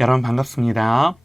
여러분 반갑습니다.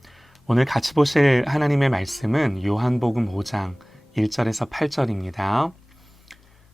오늘 같이 보실 하나님의 말씀은 요한복음 5장 1절에서 8절입니다.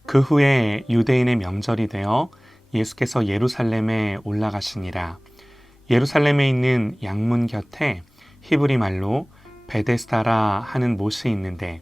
그 후에 유대인의 명절이 되어 예수께서 예루살렘에 올라가시니라. 예루살렘에 있는 양문 곁에 히브리 말로 베데스다라 하는 못이 있는데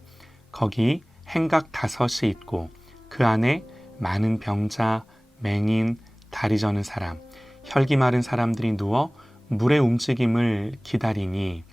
거기 행각 다섯이 있고 그 안에 많은 병자, 맹인, 다리 저는 사람, 혈기 마른 사람들이 누워 물의 움직임을 기다리니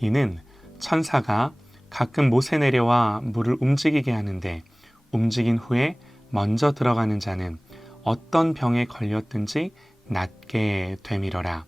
이는 천사가 가끔 못에 내려와 물을 움직이게 하는데 움직인 후에 먼저 들어가는 자는 어떤 병에 걸렸든지 낫게 되밀어라.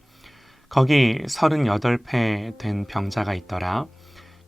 거기 서른여덟 배된 병자가 있더라.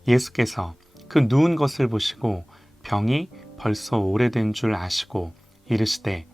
예수께서 그 누운 것을 보시고 병이 벌써 오래된 줄 아시고 이르시되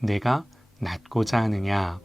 내가 낫고자 하느냐.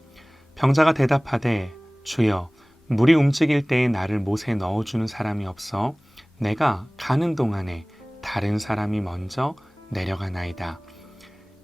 병자가 대답하되 주여 물이 움직일 때에 나를 못에 넣어주는 사람이 없어 내가 가는 동안에 다른 사람이 먼저 내려가나이다.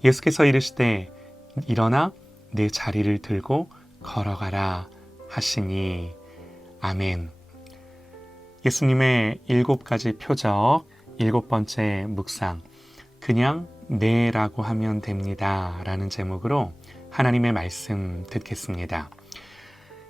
예수께서 이르시되 일어나 내 자리를 들고 걸어가라 하시니 아멘. 예수님의 일곱 가지 표적, 일곱 번째 묵상, 그냥 네라고 하면 됩니다. 라는 제목으로 하나님의 말씀 듣겠습니다.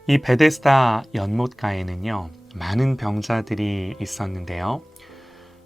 이 베데스다 연못가에는요, 많은 병자들이 있었는데요.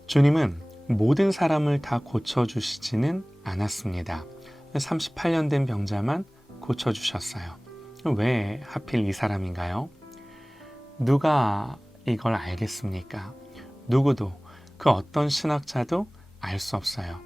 주님은 모든 사람을 다 고쳐주시지는 않았습니다. 38년 된 병자만 고쳐주셨어요. 왜 하필 이 사람인가요? 누가 이걸 알겠습니까? 누구도 그 어떤 신학자도 알 수 없어요.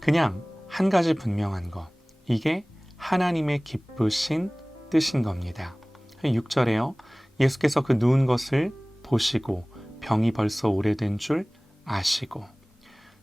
그냥 한 가지 분명한 것. 이게 하나님의 기쁘신 뜻인 겁니다. 6절에요. 예수께서 그 누운 것을 보시고 병이 벌써 오래된 줄 아시고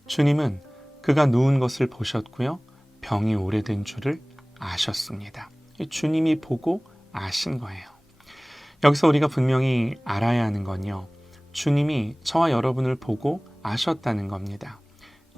주님은 그가 누운 것을 보셨고요. 병이 오래된 줄을 아셨습니다. 주님이 보고 아신 거예요. 여기서 우리가 분명히 알아야 하는 건요. 주님이 저와 여러분을 보고 아셨다는 겁니다.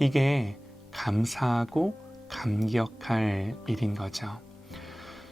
이게 감사하고 감격할 일인 거죠.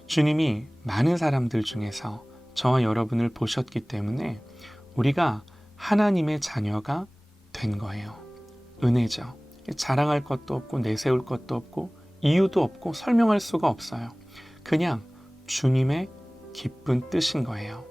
주님이 많은 사람들 중에서 저와 여러분을 보셨기 때문에 우리가 하나님의 자녀가 된 거예요. 은혜죠. 자랑할 것도 없고 내세울 것도 없고 이유도 없고 설명할 수가 없어요. 그냥 주님의 기쁜 뜻인 거예요.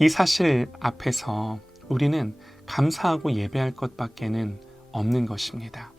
이 사실 앞에서 우리는 감사하고 예배할 것밖에는 없는 것입니다.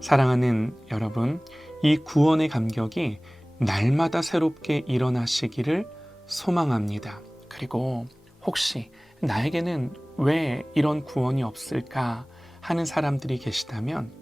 사랑하는 여러분, 이 구원의 감격이 날마다 새롭게 일어나시기를 소망합니다. 그리고 혹시 나에게는 왜 이런 구원이 없을까 하는 사람들이 계시다면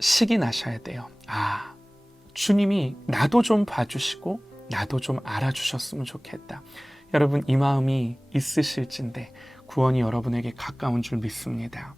식이 나셔야 돼요. 아, 주님이 나도 좀 봐주시고 나도 좀 알아주셨으면 좋겠다. 여러분 이 마음이 있으실진데 구원이 여러분에게 가까운 줄 믿습니다.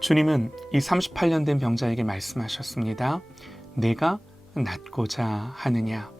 주님은 이 38년 된 병자에게 말씀하셨습니다. 내가 낫고자 하느냐?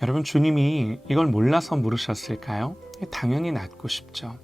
여러분 주님이 이걸 몰라서 물으셨을까요? 당연히 낫고 싶죠.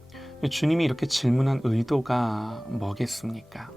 주님이 이렇게 질문한 의도가 뭐겠습니까?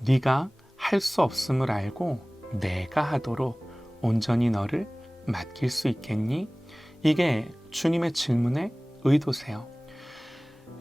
네가 할 수 없음을 알고 내가 하도록 온전히 너를 맡길 수 있겠니? 이게 주님의 질문의 의도세요.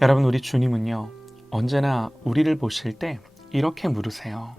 여러분 우리 주님은요. 언제나 우리를 보실 때 이렇게 물으세요.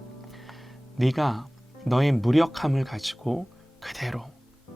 네가 너의 무력함을 가지고 그대로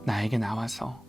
나에게 나와서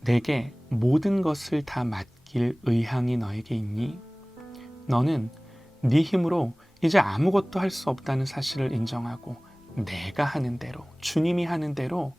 내게 모든 것을 다 맡길 의향이 너에게 있니? 너는 네 힘으로 이제 아무것도 할 수 없다는 사실을 인정하고 내가 하는 대로 주님이 하는 대로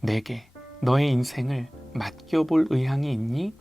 내게 너의 인생을 맡겨볼 의향이 있니?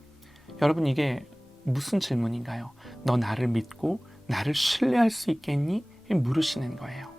여러분 이게 무슨 질문인가요? 너 나를 믿고 나를 신뢰할 수 있겠니? 물으시는 거예요.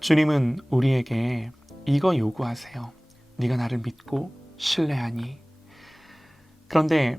주님은 우리에게 이거 요구하세요. 네가 나를 믿고 신뢰하니. 그런데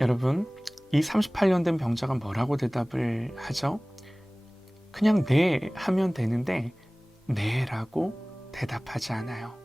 여러분, 이 38년 된 병자가 뭐라고 대답을 하죠? 그냥 네 하면 되는데 네라고 대답하지 않아요.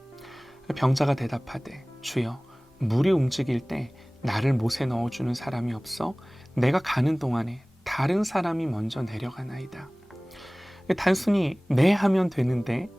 병자가 대답하되 주여 물이 움직일 때 나를 못에 넣어주는 사람이 없어 내가 가는 동안에 다른 사람이 먼저 내려가나이다. 단순히 네 하면 되는데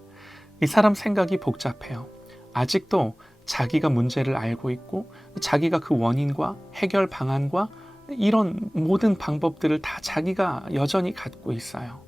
이 사람 생각이 복잡해요. 아직도 자기가 문제를 알고 있고 자기가 그 원인과 해결 방안과 이런 모든 방법들을 다 자기가 여전히 갖고 있어요.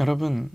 여러분,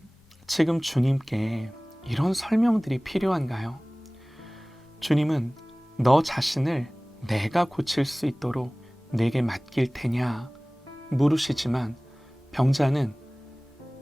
지금 주님께 이런 설명들이 필요한가요? 주님은 너 자신을 내가 고칠 수 있도록 내게 맡길 테냐 물으시지만 병자는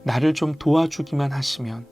나를 좀 도와주기만 하시면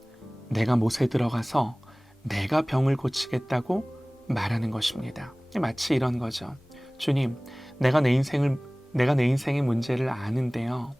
내가 못에 들어가서 내가 병을 고치겠다고 말하는 것입니다. 마치 이런 거죠. 주님, 내가 내 인생을 내가 내 인생의 문제를 아는데요.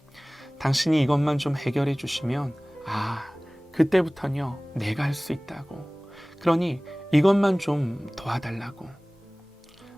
당신이 이것만 좀 해결해 주시면 아, 그때부터는요. 내가 할 수 있다고. 그러니 이것만 좀 도와달라고.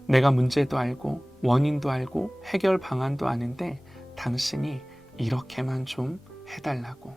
내가 문제도 알고 원인도 알고 해결 방안도 아는데 당신이 이렇게만 좀 해달라고.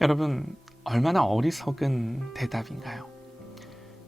여러분, 얼마나 어리석은 대답인가요?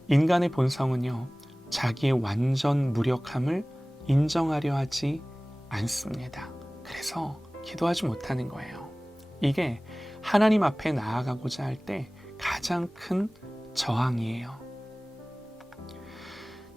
인간의 본성은요, 자기의 완전 무력함을 인정하려 하지 않습니다. 그래서 기도하지 못하는 거예요. 이게 하나님 앞에 나아가고자 할 때 가장 큰 저항이에요.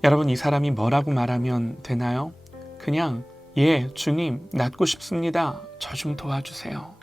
여러분, 이 사람이 뭐라고 말하면 되나요? 그냥, 예, 주님, 낫고 싶습니다. 저 좀 도와주세요.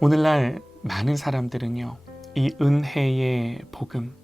오늘날 많은 사람들은요, 이 은혜의 복음,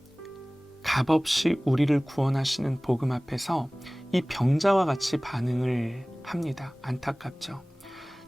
값없이 우리를 구원하시는 복음 앞에서 이 병자와 같이 반응을 합니다. 안타깝죠.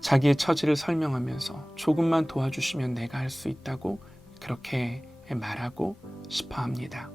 자기의 처지를 설명하면서 조금만 도와주시면 내가 할 수 있다고 그렇게 말하고 싶어 합니다.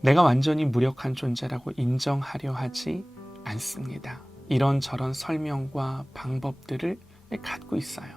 내가 완전히 무력한 존재라고 인정하려 하지 않습니다. 이런저런 설명과 방법들을 갖고 있어요.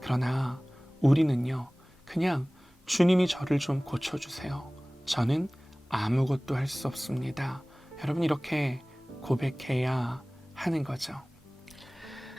그러나 우리는요, 그냥 주님이 저를 좀 고쳐주세요. 저는 아무것도 할 수 없습니다. 여러분, 이렇게 고백해야 하는 거죠.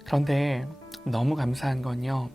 그런데 너무 감사한 건요,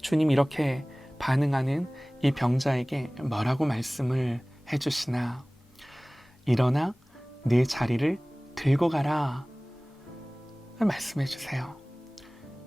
주님 이렇게 반응하는 이 병자에게 뭐라고 말씀을 해주시나, 일어나 네 자리를 들고 가라. 말씀해 주세요.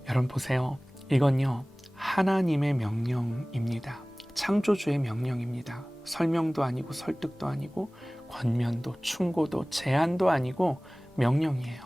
여러분 보세요. 이건요, 하나님의 명령입니다. 창조주의 명령입니다. 설명도 아니고 설득도 아니고 권면도 충고도 제안도 아니고 명령이에요.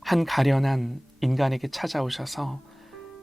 한 가련한 인간에게 찾아오셔서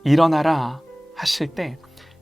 일어나라 하실 때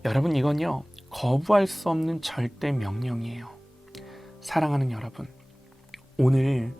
여러분 이건요 거부할 수 없는 절대 명령이에요. 사랑하는 여러분, 오늘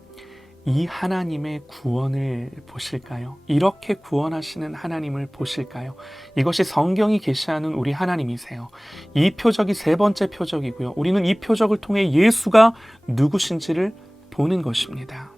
이 하나님의 구원을 보실까요? 이렇게 구원하시는 하나님을 보실까요? 이것이 성경이 계시하는 우리 하나님이세요. 이 표적이 세 번째 표적이고요. 우리는 이 표적을 통해 예수가 누구신지를 보는 것입니다.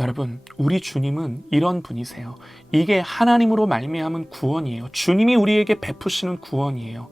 여러분, 우리 주님은 이런 분이세요. 이게 하나님으로 말미암은 구원이에요. 주님이 우리에게 베푸시는 구원이에요.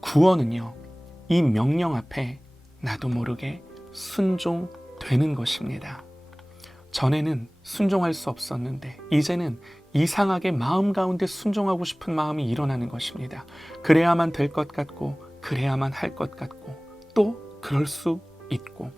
구원은요. 이 명령 앞에 나도 모르게 순종 되는 것입니다. 전에는 순종할 수 없었는데 이제는 이상하게 마음 가운데 순종하고 싶은 마음이 일어나는 것입니다. 그래야만 될 것 같고 그래야만 할 것 같고 또 그럴 수 있고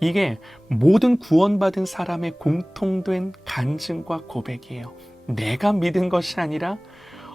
이게 모든 구원받은 사람의 공통된 간증과 고백이에요. 내가 믿은 것이 아니라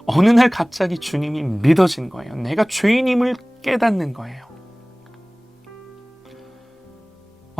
어느 날 갑자기 주님이 믿어진 거예요. 내가 죄인임을 깨닫는 거예요.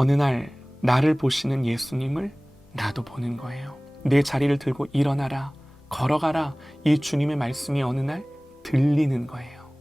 어느 날 나를 보시는 예수님을 나도 보는 거예요. 내 자리를 들고 일어나라, 걸어가라. 이 주님의 말씀이 어느 날 들리는 거예요.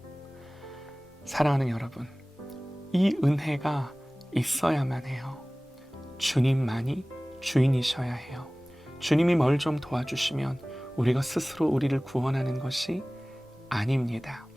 사랑하는 여러분, 이 은혜가 있어야만 해요. 주님만이 주인이셔야 해요. 주님이 뭘 좀 도와주시면 우리가 스스로 우리를 구원하는 것이 아닙니다.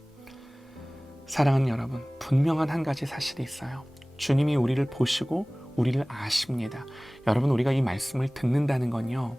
사랑하는 여러분, 분명한 한 가지 사실이 있어요. 주님이 우리를 보시고 우리를 아십니다. 여러분, 우리가 이 말씀을 듣는다는 건요.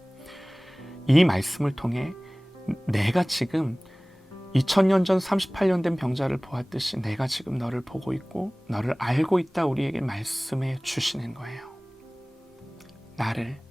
이 말씀을 통해 내가 지금 2000년 전 38년 된 병자를 보았듯이 내가 지금 너를 보고 있고 너를 알고 있다 우리에게 말씀해 주시는 거예요. 나를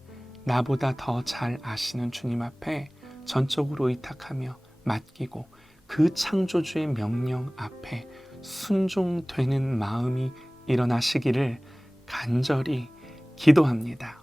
나보다 더 잘 아시는 주님 앞에 전적으로 의탁하며 맡기고 그 창조주의 명령 앞에 순종되는 마음이 일어나시기를 간절히 기도합니다.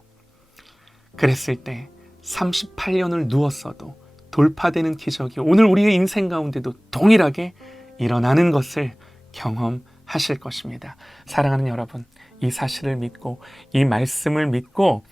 그랬을 때 38년을 누웠어도 돌파되는 기적이 오늘 우리의 인생 가운데도 동일하게 일어나는 것을 경험하실 것입니다. 사랑하는 여러분, 이 사실을 믿고 이 말씀을 믿고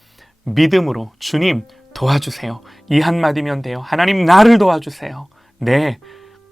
믿음으로 주님 도와주세요. 이 한마디면 돼요. 하나님 나를 도와주세요. 네,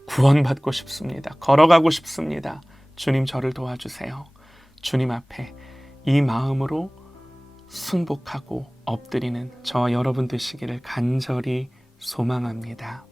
구원받고 싶습니다. 걸어가고 싶습니다. 주님 저를 도와주세요. 주님 앞에 이 마음으로 순복하고 엎드리는 저와 여러분 되시기를 간절히 소망합니다.